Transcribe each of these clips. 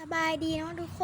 สบายดีเนาะทุกค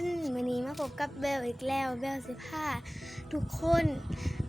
นวันนี้มาพบกับเบลอีกแล้วเบลสิพาทุกคน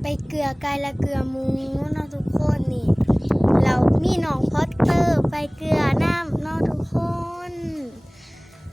ไปเกลือไก่และเกลือหมูเนาะทุกคนนี่ เรามีน้องพอตเตอร์ไปเกลือน้ำเนาะทุกคน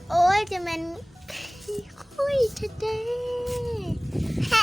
โอ้ยจะแมนคุยจะเด้ไป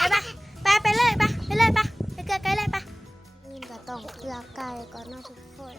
ไปไปเลยปะไปเลยปะไปเกลือไก่เลยปะนี่ก็ต้องเกลือไก่ก่อนเนาะทุกคน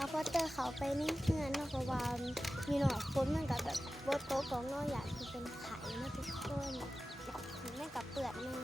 เอาพอเตอร์เขาไปนี่เพื่อนนาะเพราะว่ามีหนอกคนมันกับแบบโบโต๊ะของนออยากที่เป็นไข่นะทุกคนแม่กับเปลือกนึง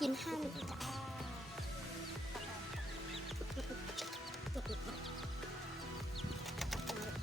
กินห้ามจ้า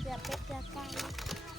เปลือกเป็ดเปลือไก่อ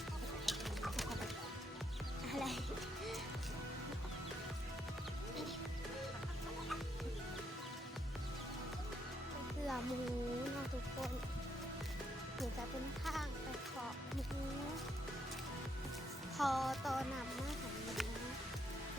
อตอนำมาหันนะ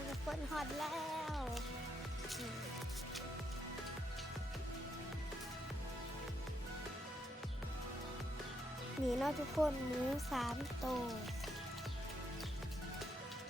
ทุกคนฮอดแล้วนี่เนาะทุกคนหมูสามโตว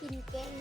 กินเก่ง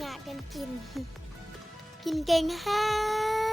งากันกิน กินเก่งห้า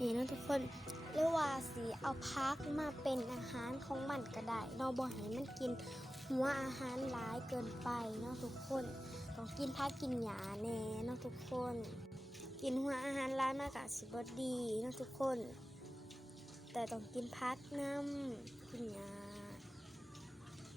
นี่นะทุกคนเรียกว่าสีเอาพักมาเป็นอาหารของมันก็ได้เราบ่ให้มันกินหัวอาหารหลายเกินไปเนาะทุกคน ต้องกินพักกินหยาแน่เนาะทุกคน กินหัวอาหารหลายมากอะสิบดีเนาะทุกคน แต่ต้องกินพักน้ำกินหยา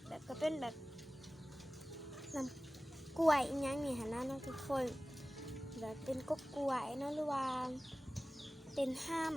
แบบก็เป็นแบบน้ำกล้วยอีหยังนี่หันหน้าน้องทุกคนแบบเป็นกกกล้วยเนาะหรือว่า เป็นห้าม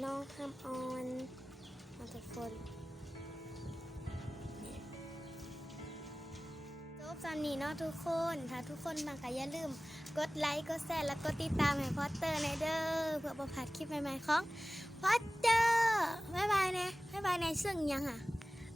เน้องห้ามออนน้องทุกคนจบตอนนี้เนาะทุกคนถ้าทุกคนมาก็อย่าลืม กดไลค์กดแชร์แล้วก็ติดตามให้พอตเตอร์ในเด้อเพื่อประพลาดคลิปใหม่ๆของพอตเตอร์บ๊ายบายนะบ๊ายบายในซึ่งยังอะ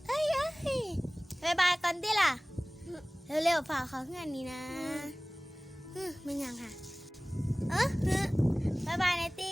เอ้ยเอ้ยบ๊ายบายก่อนดิล่ะเร็วๆฝากเขาเพื่อนนี้นะฮึมันยังค่ะ เออฮึบายบายนายตี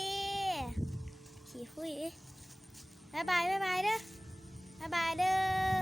ขี่คุยดิ บายบายบายบายเด้อบายบายเด้อ